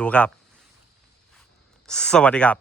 ดูครับ สวัสดีครับ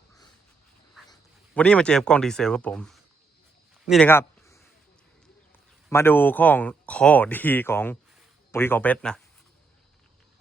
วันนี้มาเจอกับกล้องดีเซลครับผม นี่นะครับ มาดูข้องข้อดีของปุ๋ยกอเพชรนะ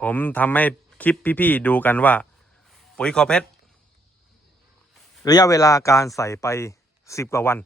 ผมทำให้คลิปพี่ๆดูกันว่า ปุ๋ยกอเพชรระยะเวลาการใส่ไปสิบกว่าวัน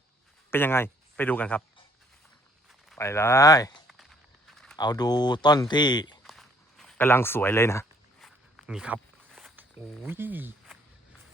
เป็นยังไงไปดูกันครับ ไปเลยเอาดูต้นที่กำลังสวยเลยนะ นี่ครับ โอ้ย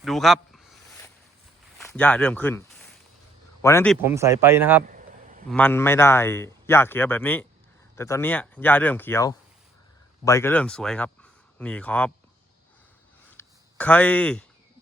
ดูครับ หญ้าเริ่มขึ้น วันนั้นที่ผมใส่ไปนะครับ มันไม่ได้หญ้าเขียวแบบนี้ แต่ตอนนี้หญ้าเริ่มเขียว ใบก็เริ่มสวยครับ นี่ครับ ใคร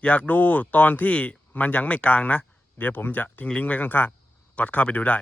อยากดูตอนที่มันยังไม่กลางนะ เดี๋ยวผมจะทิ้งลิงก์ไว้ข้างๆ กดเข้าไปดูได้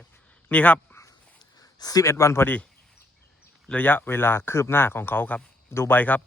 นี่ครับ 11 วันพอดี ระยะเวลาคืบหน้าของเขาครับ ดูใบครับ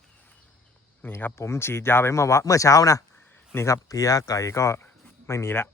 นี่ครับผมฉีดยาไปเมื่อวะเมื่อเช้านะนี่ครับเพี้ยไก่ก็ไม่มีแล้ว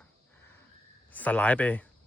สลายไป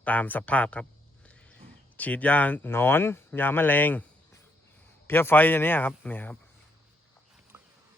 ตามสภาพครับ ฉีดยาหนอน ยาแมลงเพี้ยไฟอันนี้ครับเนี่ยครับ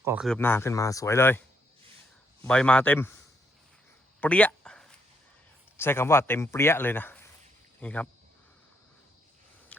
ก็คืบหน้าขึ้นมาสวยเลย ใบมาเต็ม เปรี้ย ใช้คำว่าเต็มเปรี้ยเลยนะนี่ครับ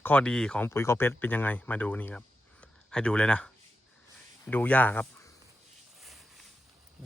ข้อดีของปุ๋ยกอเพชรเป็นยังไงมาดูนี่ครับ ให้ดูเลยนะ ดูหญ้าครับ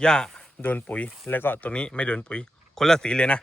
หญ้าโดนปุ๋ย แล้วก็ตัวนี้ไม่โดนปุ๋ย คนละสีเลยนะ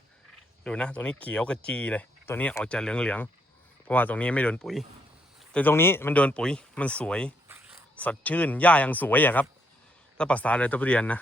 ดูนะ ตัวนี้เขียวกับจีเลย ตัวนี้ออกจะเหลืองเหลืองๆเพราะว่าตรงนี้ไม่โดนปุ๋ย แต่ตรงนี้มันโดนปุ๋ย มันสวย สดชื่น หญ้ายังสวยอะครับ ถ้าภาษาเลยตัวเรียนนะ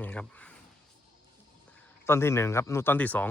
นี่ครับ ต้นที่หนึ่งครับ นู่นต้นที่สอง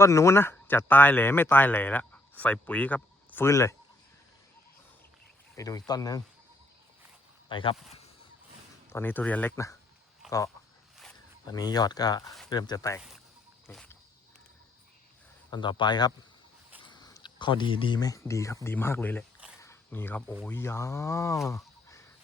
ต้นนู้นนะ จะตายแหล่ไม่ตายแหล่แล้ว ใส่ปุ๋ยครับ ฟื้นเลย ไปดูอีกต้นหนึง ไปครับ ตอนนี้ทุเรียนเล็กนะ ก็ตอนนี้ยอดก็เริ่มจะแตกต้นต่อไปครับ ข้อดีดีไหมดีครับดีมากเลยแหละ นี่ครับ โอ้ยยา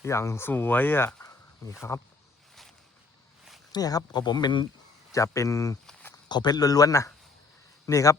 อย่างสวยอะ นี่ครับ นี่ครับของผมเป็นจะเป็นขอเพชรล้วนๆนะนี่ครับ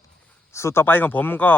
สูตรต่อไปของผมก็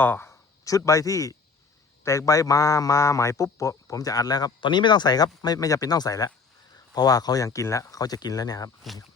ชุดใบที่แตกใบมามาใหม่ปุ๊บผมจะอัดแล้วครับ ตอนนี้ไม่ต้องใส่ครับ ไม่ไม่จำเป็นต้องใส่แล้ว เพราะว่าเขายังกินแล้วเขาจะกินแล้วเนี่ยครับนี่ครับ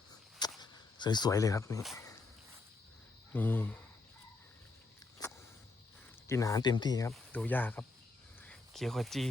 สวยๆเลยครับนี่นี่กินอาหารเต็มที่ครับ ดูหญ้าครับ เขียวขจี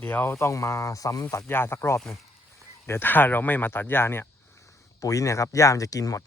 เดี๋ยวต้องมาซ้ำตัดหญ้าสักรอบหนึ่งเดี๋ยวถ้าเราไม่มาตัดหญ้าเนี่ย ปุ๋ยเนี่ยครับหญ้ามันจะกินหมด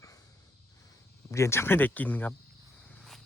เรียนจะไม่ได้กินครับ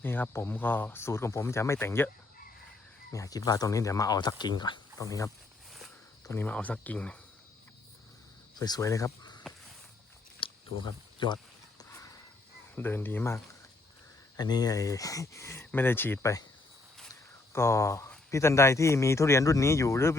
นี่ครับ ผมก็สูตรของผมจะไม่แต่งเยอะ เนี่ยคิดว่าตรงนี้เดี๋ยวมาเอาสักกิ่งก่อน ตรงนี้ครับ ตรงนี้มาเอาสักกิ่งหนึ่ง สวยๆเลยครับ ดูครับยอด เดินดีมาก อันนี้ไอ้ไม่ได้ฉีดไป ก็พี่ตันใดที่มีทุเรียนรุ่นนี้อยู่หรือ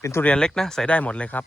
เป็นทุเรียนเล็กนะใส่ได้หมดเลยครับ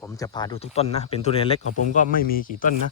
ผมจะพาดูทุกต้นนะ เป็นทุเรียนเล็กของผมก็ไม่มีกี่ต้นนะ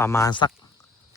ประมาณสัก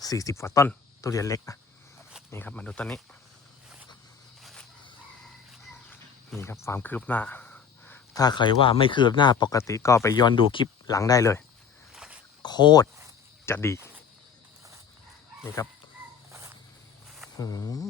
สี่สิบกว่าต้น ทุเรียนเล็กนะนี่ครับมาดูต้นนี้ นี่ครับความคืบหน้า ถ้าใครว่าไม่คืบหน้าปกติก็ไปย้อนดูคลิปหลังได้เลย โคตรจะดี นี่ครับหืม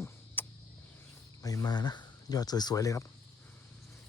ใบมานะ ยอดสวย ๆ เลยครับ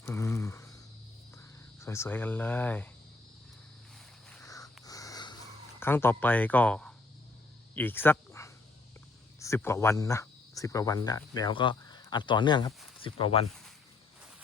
อืม สวย ๆ กันเลย ครั้งต่อไปก็อีกสักสิบกว่าวันนะสิบกว่าวันนะเดี๋ยวก็อัดต่อเนื่องครับสิบกว่าวัน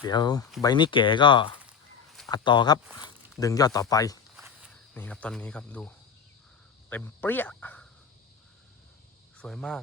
เดี๋ยวใบนี้แก่ก็ อัดต่อครับ ดึงยอดต่อไป นี่ครับต้นนี้ครับดู เต็มเปรี้ย สวยมาก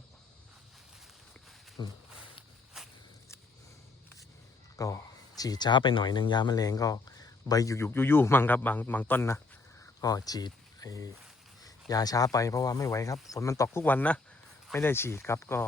ก็ฉีดช้าไปหน่อยหนึ่งยาแมลงก็ใบหยุกๆยู่ๆมั่งครับบางบางต้นนะ ก็ฉีดยาช้าไปเพราะว่าไม่ไหวครับ ฝนมันตกทุกวันนะ ไม่ได้ฉีดครับก็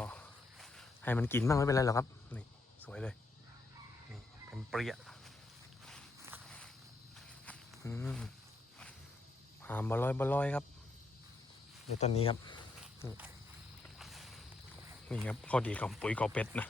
ให้มันกินบ้างไม่เป็นไรหรอกครับ นี่ สวยเลย นี่เป็นเปรี้ย หามบลอยบลอยครับ เดี๋ยวตอนนี้ครับ นี่ครับข้อดีของปุ๋ยกอเป็ดนะ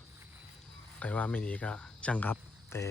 ใครว่าไม่ดีก็ช่างครับ แต่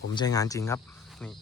ผมใช้งานจริงครับ นี่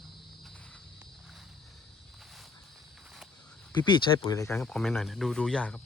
พี่ๆใช้ปุ๋ยอะไรกันครับคอมเมนต์หน่อยนะดูดูยากครับ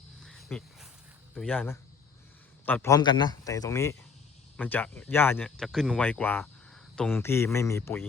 นี่ดูยากนะตัดพร้อมกันนะ แต่ตรงนี้มันจะหญ้าเนี่ยจะขึ้นไวกว่าตรงที่ไม่มีปุ๋ย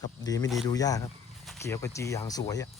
ครับดีไม่ดีดูยากครับเขียวกระจีอย่างสวยอะ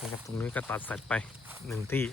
นะครับตรงนี้ก็ตัดเสร็จไปหนึ่งที่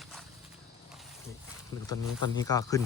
หนึ่งต้นนี้ต้นนี้ก็ขึ้น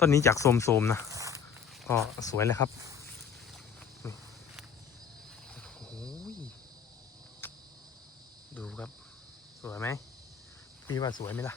ต้นนี้จากโสมๆนะก็สวยเลยครับโอ้ยดูครับ สวยไหมพี่ว่าสวยไหมล่ะ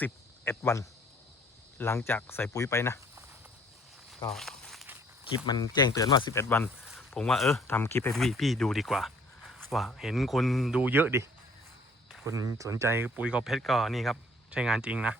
สิบเอ็ดวัน หลังจากใส่ปุ๋ยไปนะ ก็คลิปมันแจ้งเตือนว่า11วัน ผมว่าเออทำคลิปให้พี่พี่ดูดีกว่า ว่าเห็นคนดูเยอะดิ คนสนใจปุ๋ยกอเพชรก็นี่ครับ ใช้งานจริงนะ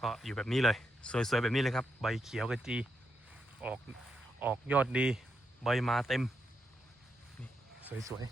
ก็อยู่แบบนี้เลย สวยๆ แบบนี้เลยครับ ใบเขียวกระจี ออกออกยอดดี ใบมาเต็ม นี่สวย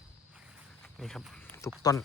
ๆ นี่ครับทุกต้น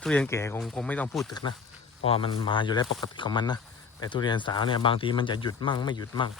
ทุเรียนแก่คงคงไม่ต้องพูดถึงนะ เพราะมันมาอยู่แล้วปกติของมันนะ แต่ทุเรียนสาวเนี่ยบางทีมันจะหยุดมั่งไม่หยุดมั่ง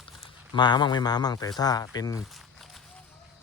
มามั่งไม่มามั่ง แต่ถ้าเป็น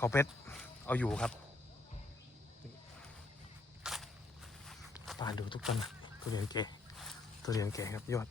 เขาเพชรเอาอยู่ครับปาดูทุกต้นนะทุเรียนแก่ทุเรียนแก่ครับยอด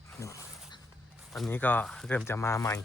ตอนนี้ก็เริ่มจะมาใหม่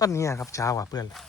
ต้นนี้ครับเช้ากว่าเพื่อนเลย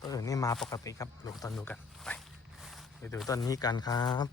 ต้นอื่นนี่มาปกติครับดูต้นดูกันไปไปดูต้นนี้กันครับ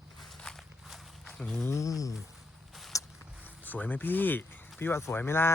นี่สวยไหมพี่ พี่ว่าสวยไหมล่ะ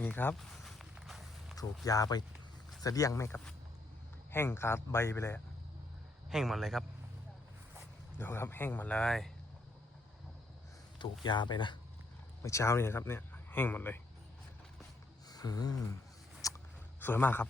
นี่ครับ ถูกยาไปเสะเดียงไหมครับ แห้งขาดใบไปเลยแห้งหมดเลยครับดูครับแห้งหมดเลย ถูกยาไปนะเมื่อเช้านี่นะครับเนี่ยแห้งหมดเลยสวยมากครับ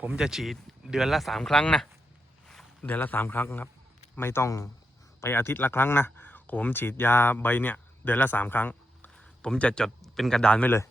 ผมจะฉีดเดือนละสามครั้งนะ เดือนละสามครั้งครับ ไม่ต้องไปอาทิตย์ละครั้งนะ ผมฉีดยาใบเนี่ย เดือนละสามครั้ง ผมจะจดเป็นกระดานไว้เลย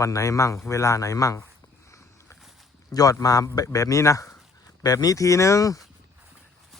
วันไหนมั่ง เวลาไหนมั่ง ยอดมาแบบนี้นะ แบบนี้ทีนึง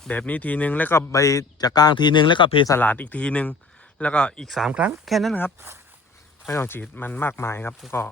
แบบนี้ทีนึงแล้วก็ใบจากกลางทีนึงแล้วก็เพสลาดอีกทีนึง แล้วก็อีกสามครั้งแค่นั้นนะครับไม่ต้องฉีดมันมากมายครับก็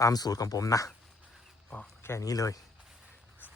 ตามสูตรของผมนะก็แค่นี้เลย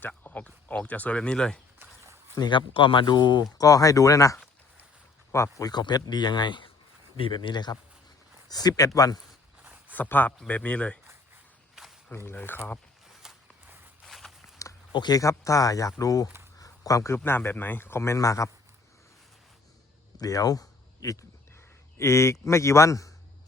จะออกออกจะสวยแบบนี้เลย นี่ครับก็มาดูก็ให้ดูแล้วนะ ว่าปุ๋ยคอเพชรดียังไง ดีแบบนี้เลยครับสิบเอ็ดวัน สภาพแบบนี้เลย นี่เลยครับ โอเคครับ ถ้าอยากดูความคืบหน้าแบบไหน คอมเมนต์มาครับ เดี๋ยวอีกอีกไม่กี่วัน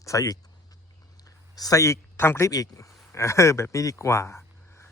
ใส่อีก ใส่อีกทำคลิปอีกเออแบบนี้ดีกว่า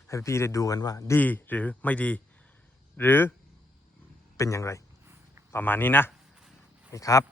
ให้พี่ได้ดูกันว่า ดีหรือไม่ดี หรือเป็นอย่างไร ประมาณนี้นะนี่ครับ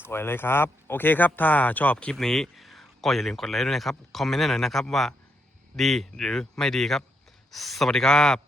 สวยเลยครับ โอเคครับ ถ้าชอบคลิปนี้ ก็อย่าลืมกดไลค์ด้วยนะครับ คอมเมนต์หน่อยนะครับว่า ดีหรือไม่ดีครับ สวัสดีครับ